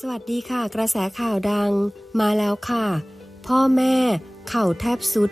สวัสดีค่ะ กระแสข่าวดังมาแล้วค่ะ พ่อแม่เข่าแทบสุด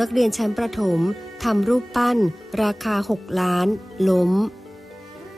นักเรียนชั้นประถมทำรูปปั้น ราคา 6 ล้าน ล้ม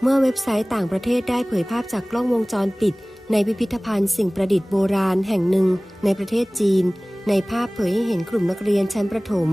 เมื่อเว็บไซต์ต่างประเทศได้เผยภาพจากกล้องวงจรปิด ในพิพิธภัณฑ์สิ่งประดิษฐ์โบราณแห่งหนึ่งในประเทศจีน ในภาพเผยให้เห็นกลุ่มนักเรียนชั้นประถม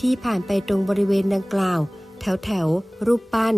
ที่ผ่านไปตรงบริเวณดังกล่าว แถวแถว รูปปั้น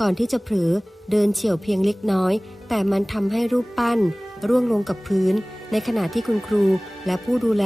ก่อนที่จะเผลอเดินเฉียวเพียงเล็กน้อย แต่มันทำให้รูปปั้น ร่วงลงกับพื้น ในขณะที่คุณครูและผู้ดูแล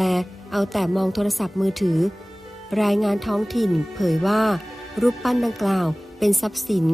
เอาแต่มองโทรศัพท์มือถือ รายงานท้องถิ่นเผยว่า รูปปั้นดังกล่าว เป็นทรัพย์สิน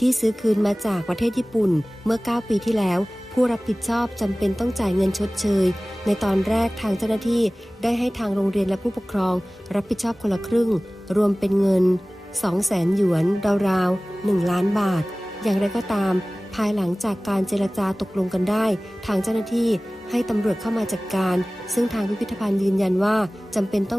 ที่ซื้อคืนมาจากประเทศญี่ปุ่นเมื่อ 9 ปีที่แล้ว ผู้รับผิดชอบจำเป็นต้องจ่ายเงินชดเชย ในตอนแรกทางเจ้าหน้าที่ได้ให้ทางโรงเรียนและผู้ปกครอง รับผิดชอบคนละครึ่ง รวมเป็นเงิน 2 0 0แสนหยวนราวๆ1ล้านบาท อย่างไรก็ตามายหลังจากการเจรจาตกลงกันได้ ทางเจ้าหน้าที่ให้ตำรวจเข้ามาจัดการ ซึ่งทางพิพิธภัณฑ์ยืนยันว่าจำเป็นต้อ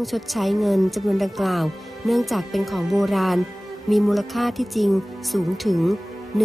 งชดใช้เงินจำนวนดังกล่าว เนื่องจากเป็นของโบราณ มีมูลค่าที่จริงสูงถึง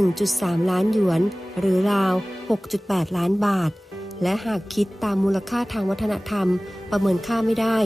1.3 ล้านหยวน หรือราว 6.8 ล้านบาท และหากคิดตามมูลค่าทางวัฒนธรรม ประเมินค่าไม่ได้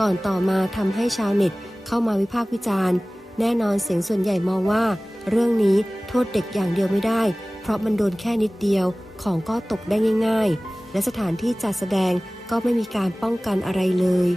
ก่อนต่อมาทำให้ชาวเน็ตเข้ามาวิพากษ์วิจารณ์ แน่นอนเสียงส่วนใหญ่มองว่า เรื่องนี้โทษเด็กอย่างเดียวไม่ได้ ราะมันโดนแค่นิดเดียวของก็ตกได้ง่าย ๆ และสถานที่จัดแสดงก็ไม่มีการป้องกันอะไรเลย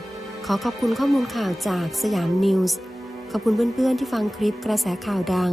ขอขอบคุณข้อมูลข่าวจากสยามนิวส์ขอบคุณเพื่อนๆที่ฟังคลิปกระแสข่าวดัง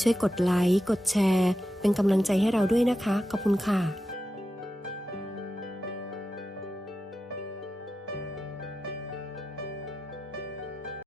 ช่วยกดไลค์ กดแชร์ เป็นกำลังใจให้เราด้วยนะคะ ขอบคุณค่ะ